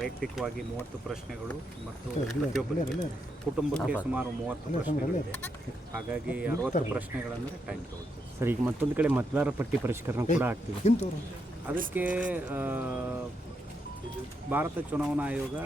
ವೈಯಕ್ತಿಕವಾಗಿ ಮೂವತ್ತು ಪ್ರಶ್ನೆಗಳು ಮತ್ತು ಪ್ರತಿಯೊಬ್ಬರಿಗೆ ಕುಟುಂಬಕ್ಕೆ ಸುಮಾರು ಮೂವತ್ತು ಪ್ರಶ್ನೆಗಳಿದೆ. ಹಾಗಾಗಿ ಅರವತ್ತು ಪ್ರಶ್ನೆಗಳಂದರೆ ಟೈಮ್ ತಗೊಳ್ತೀವಿ ಸರ್ ಈಗ ಮತ್ತೊಂದು ಕಡೆ ಮತದಾರ ಪಟ್ಟಿ ಪರಿಷ್ಕರಣೆ ಕೂಡ ಆಗ್ತಿದೆ. ಅದಕ್ಕೆ ಭಾರತ ಚುನಾವಣಾ ಆಯೋಗ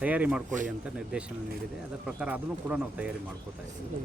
ತಯಾರಿ ಮಾಡ್ಕೊಳ್ಳಿ ಅಂತ ನಿರ್ದೇಶನ ನೀಡಿದೆ. ಅದರ ಪ್ರಕಾರ ಅದನ್ನು ಕೂಡ ನಾವು ತಯಾರಿ ಮಾಡ್ಕೋತಾ ಇದ್ದೀವಿ.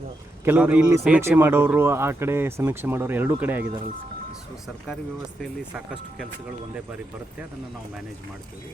ಕೆಲವರು ಇಲ್ಲಿ ಸಮೀಕ್ಷೆ ಮಾಡೋರು ಆ ಕಡೆ ಸಮೀಕ್ಷೆ ಮಾಡೋರು ಎರಡೂ ಕಡೆ ಆಗಿದಾರಲ್ಲ ಸರ್. ಸೊ ಸರ್ಕಾರಿ ವ್ಯವಸ್ಥೆಯಲ್ಲಿ ಸಾಕಷ್ಟು ಕೆಲಸಗಳು ಒಂದೇ ಬಾರಿ ಬರುತ್ತೆ ಅದನ್ನು ನಾವು ಮ್ಯಾನೇಜ್ ಮಾಡ್ತೀವಿ.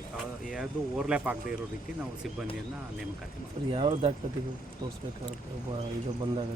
ಯಾವುದು ಓವರ್ಲ್ಯಾಪ್ ಆಗದೆ ಇರೋ ರೀತಿ ನಾವು ಸಿಬ್ಬಂದಿಯನ್ನು ನೇಮಕಾತಿ ಮಾಡ್ತೀವಿ. ಯಾವ ದಾಖಲಾತಿಗಳು ತೋರಿಸ್ಬೇಕಾಗುತ್ತೆ? ಒಬ್ಬ ಇದು ಬಂದಾಗ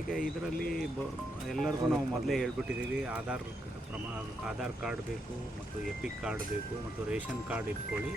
ಈಗ ಇದರಲ್ಲಿ ಬ ಎಲ್ಲರಿಗೂ ನಾವು ಮೊದಲೇ ಹೇಳ್ಬಿಟ್ಟಿದ್ದೀವಿ ಆಧಾರ್ ಪ್ರಮಾ ಆಧಾರ್ ಕಾರ್ಡ್ ಬೇಕು ಮತ್ತು ಎಪಿಕ್ ಕಾರ್ಡ್ ಬೇಕು ಮತ್ತು ರೇಷನ್ ಕಾರ್ಡ್ ಇಟ್ಕೊಳ್ಳಿ.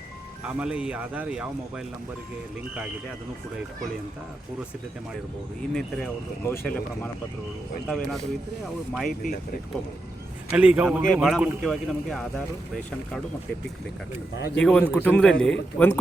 ಆಮೇಲೆ ಈ ಆಧಾರ್ ಯಾವ ಮೊಬೈಲ್ ನಂಬರಿಗೆ ಲಿಂಕ್ ಆಗಿದೆ ಅದನ್ನು ಕೂಡ ಇಟ್ಕೊಳ್ಳಿ ಅಂತ ಪೂರ್ವ ಸಿದ್ಧತೆ ಮಾಡಿರ್ಬೋದು. ಇನ್ನಿತರೆ ಅವರು ಕೌಶಲ್ಯ ಪ್ರಮಾಣ ಪತ್ರಗಳು ಅಂಥವೇನಾದರೂ ಇದ್ದರೆ ಅವರು ಮಾಹಿತಿ ಇಟ್ಕೋಬೋದು. ಅಲ್ಲಿ ಈಗ ನಮಗೆ ಭಾಳ ಮುಖ್ಯವಾಗಿ ನಮಗೆ ಆಧಾರ್ ರೇಷನ್ ಕಾರ್ಡು ಮತ್ತು ಎಪಿಕ್ ಬೇಕಾಗ್ತದೆ. ಈಗ ಒಂದು ಕುಟುಂಬದಲ್ಲಿ ಒಂದು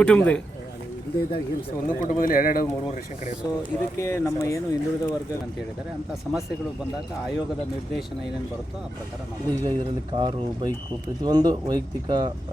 ಕುಟುಂಬದ ಒಂದು ಕುಟುಂಬದಲ್ಲಿ ಎರಡೆರಡು ಮೂರು ಮೂರು ರೇಷನ್ ಕಡೆ ಸೊ ಇದಕ್ಕೆ ನಮ್ಮ ಏನು ಹಿಂದುಳಿದ ವರ್ಗ ಅಂತ ಹೇಳಿದರೆ ಅಂಥ ಸಮಸ್ಯೆಗಳು ಬಂದಾಗ ಆಯೋಗದ ನಿರ್ದೇಶನ ಏನೇನು ಬರುತ್ತೋ ಆ ಪ್ರಕಾರ ನಾವು ಈಗ ಇದರಲ್ಲಿ ಕಾರು ಬೈಕು ಪ್ರತಿಯೊಂದು ವೈಯಕ್ತಿಕ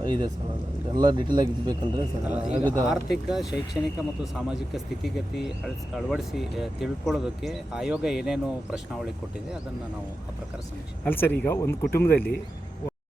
ಇದೆ ಸರ್. ಎಲ್ಲ ಡಿಟೇಲ್ ಆಗಿ ಇದ್ಬೇಕಂದ್ರೆ ಸರ್ ಈಗ ಆರ್ಥಿಕ ಶೈಕ್ಷಣಿಕ ಮತ್ತು ಸಾಮಾಜಿಕ ಸ್ಥಿತಿಗತಿ ಅಳ್ಸ್- ಅಳವಡಿಸಿ ಆ, ತಿಳ್ಕೊಳ್ಳೋದಕ್ಕೆ ಆಯೋಗ ಏನೇನು ಪ್ರಶ್ನಾವಳಿ ಕೊಟ್ಟಿದೆ ಅದನ್ನು ನಾವು ಆ ಪ್ರಕಾರ ಸಮೀಕ್ಷೆ ಅಲ್ಲ ಸರ್ ಈಗ ಒಂದು ಕುಟುಂಬದಲ್ಲಿ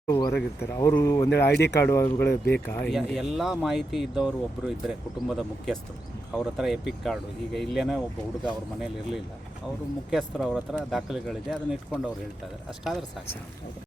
ಹೊರಗಿರ್ತಾರೆ ಅವರು ಒಂದೇ ಐ ಡಿ ಕಾರ್ಡ್ ಅವುಗಳು ಬೇಕಾ? ಎಲ್ಲ ಮಾಹಿತಿ ಇದ್ದವರು ಒಬ್ಬರು ಇದ್ದರೆ ಕುಟುಂಬದ ಮುಖ್ಯಸ್ಥರು. ಅವ್ರ ಹತ್ರ ಎಪಿಕ್ ಕಾರ್ಡು ಈಗ ಇಲ್ಲೇನೇ ಒಬ್ಬ ಹುಡುಗ ಅವ್ರ ಮನೇಲಿ ಇರಲಿಲ್ಲ. ಅವರು ಮುಖ್ಯಸ್ಥರು ಅವ್ರ ಹತ್ರ ದಾಖಲೆಗಳಿದೆ ಅದನ್ನ ಇಟ್ಕೊಂಡು ಅವ್ರು ಹೇಳ್ತಾ ಇದ್ದಾರೆ. ಅಷ್ಟಾದ್ರೆ ಸಾಕು.